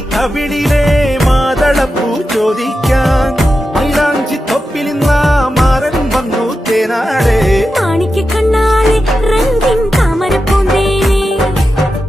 കവിളിലെ മാതളപ്പൂ ചോദിക്കാൻ. മൈലാഞ്ചി തൊപ്പിലിന്ന മാറൻ വന്നു തേനാടേ. മാണിക്ക് കണ്ണാളെ റംഗിൻ താമരപ്പൂന്തേനെ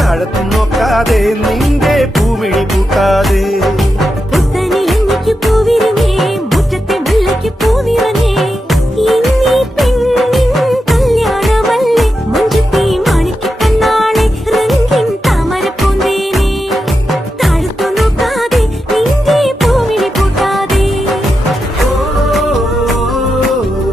താഴത്തു നോക്കാതെ നിന്റെ പൂമിഴി പൂട്ടാതെ.